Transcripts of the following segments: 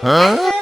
Huh?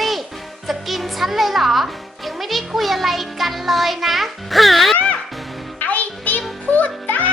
สิ จะกินฉันเลยเหรอ ยังไม่ได้คุยอะไรกันเลยนะไอติมพูดได้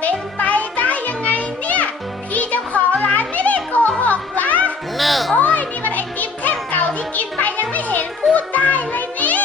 เป็นไปได้ยังไงเนี่ย พี่เจ้าของร้านไม่ได้โกหกเหรอ No. โอ้ยนี่มันไอติมแท่งเก่าที่กินไปยังไม่เห็นพูดได้เลยนี่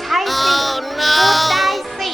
ใช่สิ Oh พูด no. ได้สิ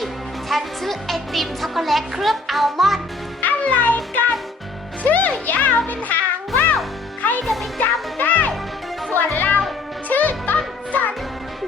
ฉันชื่อไอติมช็อกโกแลตเคลือบอัลมอนด์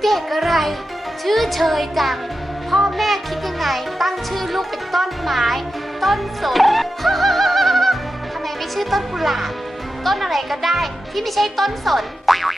เด็กอะไร ชื่อเชยจัง พ่อแม่คิดยังไง ตั้งชื่อลูกเป็นต้นไม้ ต้นสน ทำไมไม่ชื่อต้นกุหลาบ ต้นอะไรก็ได้ที่ไม่ใช่ต้นสน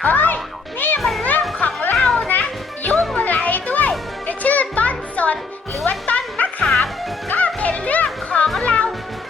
เฮ้ย นี่มันเรื่องของเรานะ ยุ่งอะไรด้วย จะชื่อต้นสน หรือว่าต้นมะขาม ก็เป็นเรื่องของเรา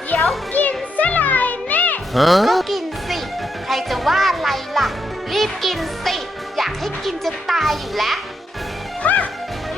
เดี๋ยวกินซะเลยแน่ ก็ Huh? กินสิ ใครจะว่าอะไรล่ะ รีบกินสิ อยู่แล้วฮะ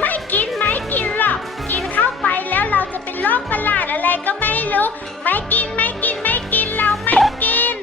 ไม่กินไม่กินหรอก กินเข้าไปแล้วเราจะเป็นโรคประหลาดอะไรก็ไม่รู้ ไม่กินไม่กินไม่กินเราไม่กิน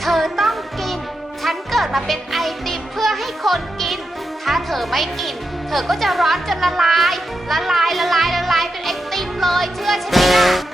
เธอต้องกิน ฉันเกิดมาเป็นไอติมเพื่อให้คนกิน ถ้าเธอไม่กิน เธอก็จะร้อนจนละลาย ละลายละลายละลายเป็นไอติมเลยเชื่อฉันไหมล่ะ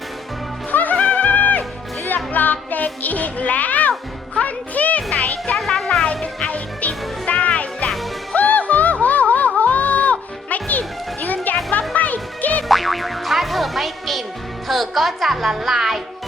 ธอก็จะละลายละลาย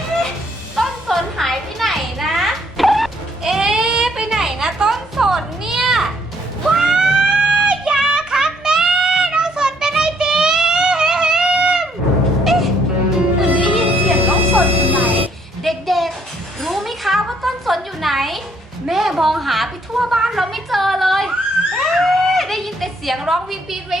มองหาไปทั่วบ้านเราไม่เจอเลยเอ๊ะได้ยินแต่เสียงร้องวีนวีนไว้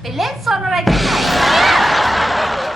ไปเล่นโซนอะไรที่ไหนเนี่ย